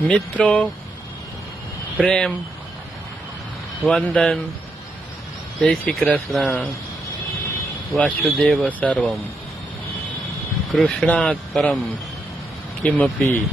મિત્રો, પ્રેમ, વંદન, જય શ્રી કૃષ્ણ, વાસુદેવ સર્વમ કૃષ્ણાત પરમ, કિમપી,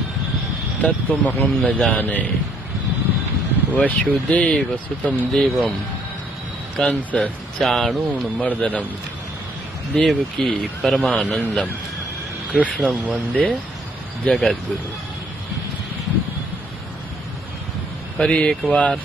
તત્વમહમ ન જાને, વસુદેવ સુતમ દેવમ, કંસ ચાણૂણ મર્દનમ, દેવકી પરમાનંદમ, કૃષ્ણમ વંદે જગદગુરુ. ફરી એકવાર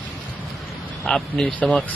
આપની સમક્ષ.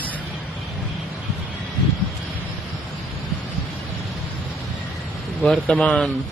વર્તમાન,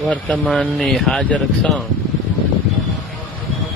વર્તમાનની હાજર ક્ષણ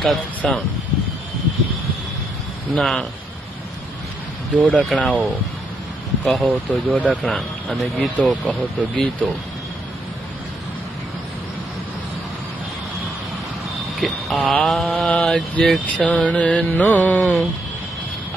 તત્ક્ષણ ના, જોડકણાઓ કહો તો જોડકણા અને ગીતો કહો તો ગીતો. કે આજ ક્ષણનો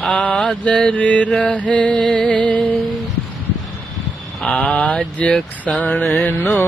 આદર રહે. આજ ક્ષણનો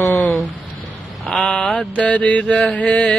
આદર રહે.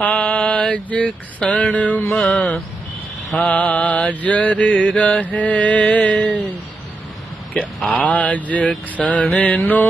આજ ક્ષણમાં હાજર રહે. કે આજ ક્ષણનો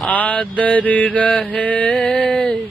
આદર રહે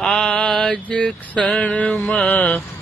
આજ ક્ષણમાં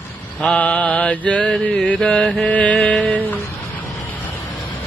હાજર રહે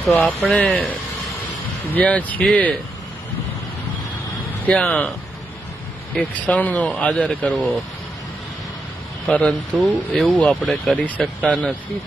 તો આપણે જ્યાં છીએ, ત્યાં એક ક્ષણનો આદર કરવો. પરંતુ એવું આપણે કરી શકતા નથી.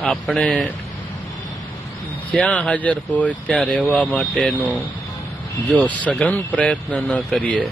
આપણે જ્યાં હાજર હોય ત્યાં રહેવા માટેનો જો સઘન પ્રયત્ન ન કરીએ,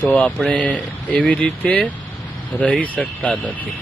તો આપણે એવી રીતે રહી શકતા નથી.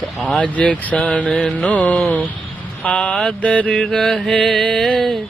તો આજ ક્ષણનો આદર રહે,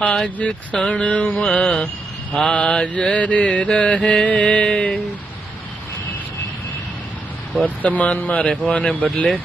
આજ ક્ષણમાં હાજર રહે. વર્તમાનમાં રહેવાને બદલે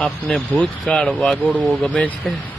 આપને ભૂતકાળ વાગોડવો ગમે છે.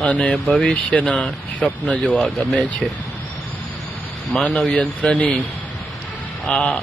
અને ભવિષ્યના સ્વપ્ન જોવા ગમે છે. માનવ યંત્રની આ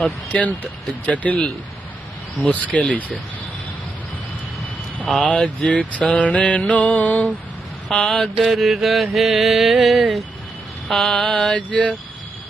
અત્યંત જટિલ મુશ્કેલી છે. આજ ક્ષણનો આદર રહે, આજ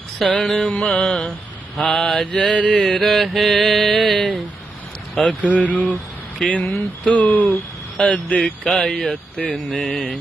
ક્ષણમાં હાજર રહે. અઘરું કિંતુ અદકાયત ને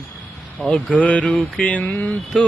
અઘરું કિંતુ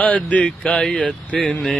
અદકાયતને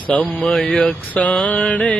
સમય ક્ષણે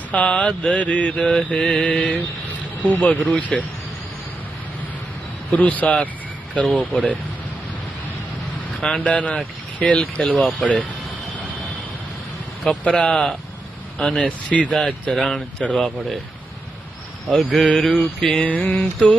સાદર રહે ખૂબ અઘરું છે પુરુષાર્થ કરવો પડે ખાંડાના ખેલ ખેલવા પડે કપરા અને સીધા ચરાણ ચડવા પડે અઘરું કિંતુ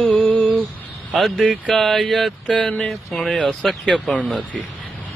અદકાયત ને પણ એ અશક્ય પણ નથી.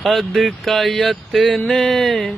અદકાયત ને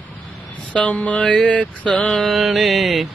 સમય ક્ષણે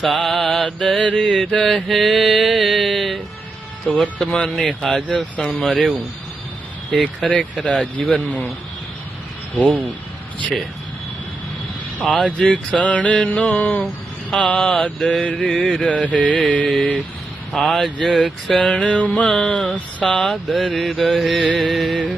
સાદર રહે. તો વર્તમાનની હાજર ક્ષણમાં રહેવું એ ખરેખર આ જીવનમાં હોવું છે. આજ ક્ષણનો આદર રહે. આજ ક્ષણમાં સાદર રહે.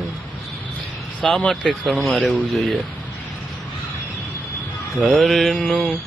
શા માટે ક્ષણમાં રહેવું જોઈએ? ઘરનું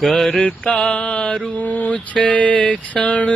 ઘર તારું છે ક્ષણ.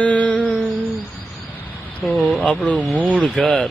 તો આપણું મૂળ ઘર,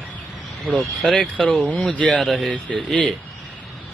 આપણો ખરેખરો હું જ્યાં રહે છે એ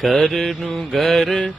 ઘરનું ઘર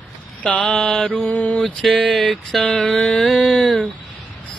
તારું છે ક્ષણ,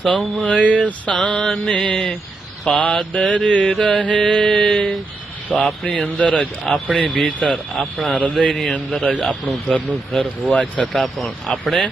સમય સાને પાદર રહે. તો આપણી અંદર જ, આપણી ભીતર, આપણા હૃદયની અંદર જ આપણું ઘરનું ઘર હોવા છતાં પણ આપણે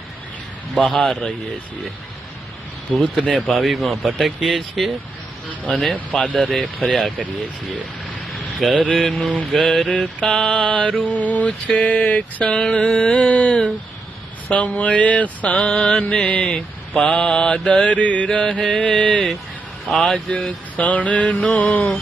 બહાર રહીએ છીએ. ભૂતને ભાવિમાં ભટકીએ છીએ અને પાદરે ફર્યા કરીએ છીએ. ઘરનું ઘર તારું છે ક્ષણ. સમય સાને પાદર રહે. આજ ક્ષણનો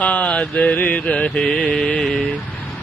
આદર રહે.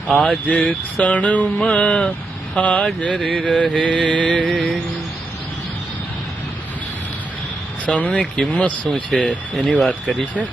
આજ ક્ષણમાં હાજર રહે. ક્ષણની કિંમત શું છે? એની વાત કરી છે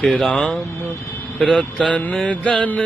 કે રામ રતન ધન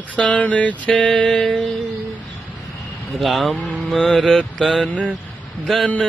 ક્ષણ છે. રામ રતન ધન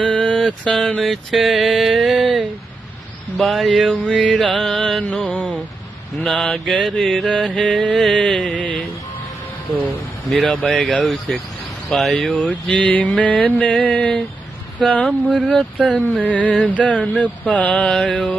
ક્ષણ છે. બાય મીરાનો નાગર રહે. તો મીરાબાઈએ ગાયું છે, પાયોજી મેને રામ રતન ધન પાયો.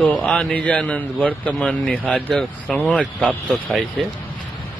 તો આ નિજાનંદ વર્તમાનની હાજર ક્ષણમાં જ પ્રાપ્ત થાય છે.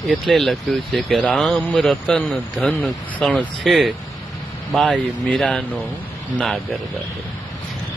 એટલે લખ્યું છે કે, રામ રતન ધન ક્ષણ છે, બાઈ મીરાનો નાગર રહે.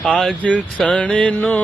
આજ ક્ષણનો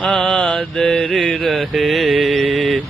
આદર રહે.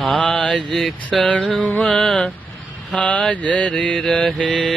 આજ ક્ષણમાં હાજર રહે.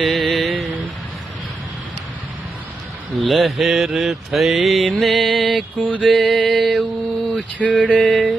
લહેર થઈને કુદે ઉછળે.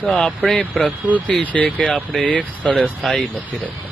તો આપણી પ્રકૃતિ છે કે આપણે એક સ્થળે સ્થાયી નથી રહેતા.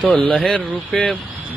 તો લહેર રૂપે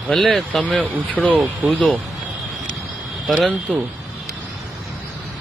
ભલે તમે ઉછળો, કૂદો, પરંતુ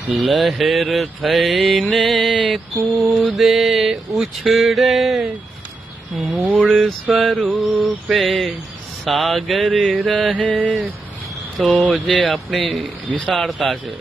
લહેર થઈને કૂદે, ઉછળે. મૂળ સ્વરૂપે સાગર રહે. તો જે આપણી વિશાળતા છે,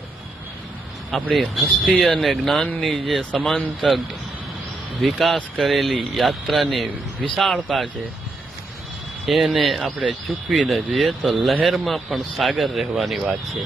આપણી હસ્તી અને જ્ઞાનની જે સમાંતર વિકાસ કરેલી યાત્રાની વિશાળતા છે, એને આપણે ચૂકવી ન જોઈએ તો લહેરમાં પણ સાગર રહેવાની વાત છે.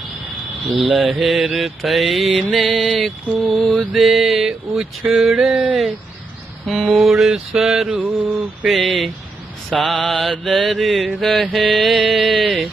લહેર થઈને કૂદે, ઉછળે, મૂળ સ્વરૂપે સાદર રહે.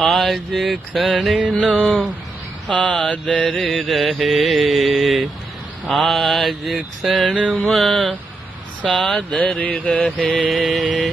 આજ ક્ષણનો આદર રહે. આજ ક્ષણમાં સાદર રહે.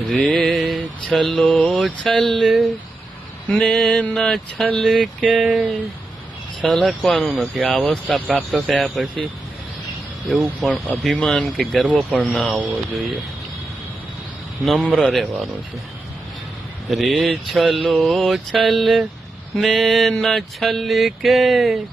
રે છલો છલ ને ના છલ કે છલકવાનું નથી. આ અવસ્થા પ્રાપ્ત થયા પછી એવું પણ અભિમાન કે ગર્વ પણ ના આવવો જોઈએ. નમ્ર રહેવાનું છે. રે છલો છલ ને ના છલ કે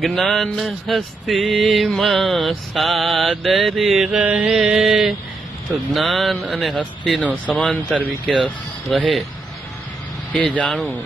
જ્ઞાન હસ્તીમાં સાદર રહે. તો જ્ઞાન અને હસ્તીનો સમાંતર વિકાસ રહે એ જાણવું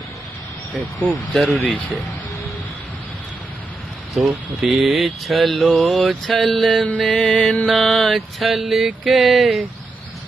એ ખૂબ જરૂરી છે. તો રે છલો છલ ને ના છલ કે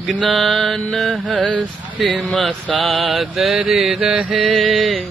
જ્ઞાન હસ્તીમાં સાદર રહે.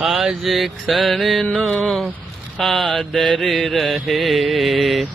આજ ક્ષણનો આદર રહે.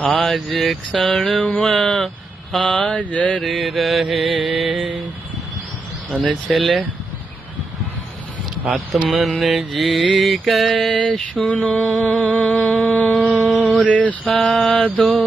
આજ ક્ષણમાં હાજર રહે. અને છેલ્લે, આત્મન જી કે સુનો રે સાધો.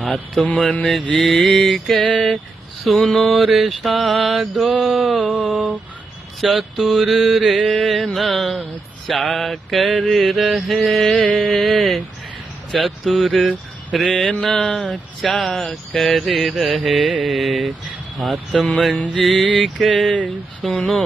आत्मन जी के सुनो रे साधो चतुर रे ना चाकर रहे चतुर रे ना चाकर रहे आत्मन जी के सुनो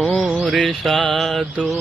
रे साधो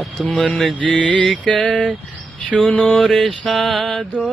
आत्मन जी के सुनो रे साधो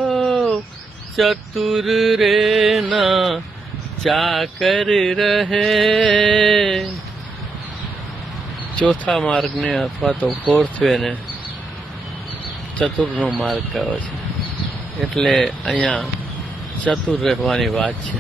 चतुर रे ना ચાકર રહે ચોથા માર્ગને અથવા તો ફોર્થ વેને ચતુરનો માર્ગ કયો છે એટલે અહીંયા ચતુર રહેવાની વાત છે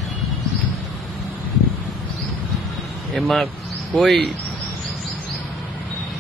એમાં કોઈ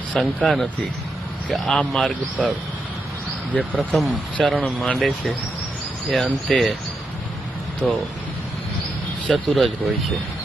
શંકા નથી કે આ માર્ગ પર જે પ્રથમ ચરણ માંડે છે એ અંતે તો ચતુર જ હોય છે.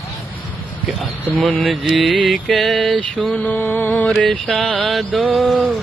કે આત્મનજી કે સુનો રે સાદો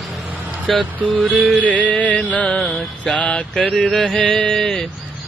ચતુર રે ના ચાકર રહે,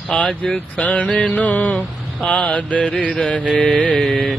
આજ ક્ષણનો આદર રહે,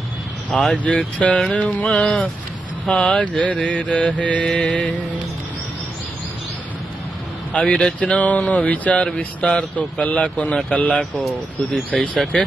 આજ ક્ષણમાં હાજર રહે. આવી રચનાઓનો વિચાર વિસ્તાર તો કલાકોના કલાકો સુધી થઈ શકે.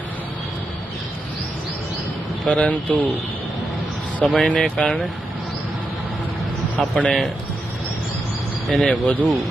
પરંતુ સમયને કારણે આપણે એને વધુ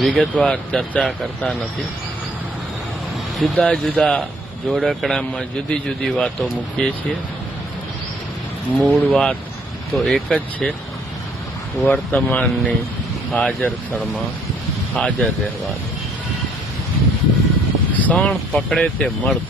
વિગતવાર ચર્ચા કરતા નથી. જુદા જુદા જોડકણામાં જુદી જુદી વાતો મૂકીએ છીએ. મૂળ વાત તો એક જ છે. વર્તમાનની હાજર ક્ષણમાં હાજર રહેવાનું ક્ષણ પકડે તે મર્દ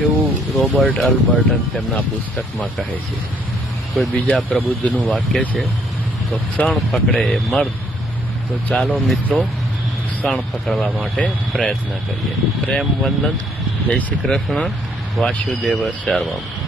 એવું રોબર્ટ અલ્બર્ટન તેમના પુસ્તકમાં કહે છે. કોઈ બીજા પ્રબુદ્ધનું વાક્ય છે, તો ક્ષણ પકડે એ મર્દ. તો ચાલો મિત્રો, ક્ષણ પકડવા માટે પ્રયત્ન કરીએ. પ્રેમ વંદન. જય શ્રી કૃષ્ણ. વાસુદેવ સર્વમ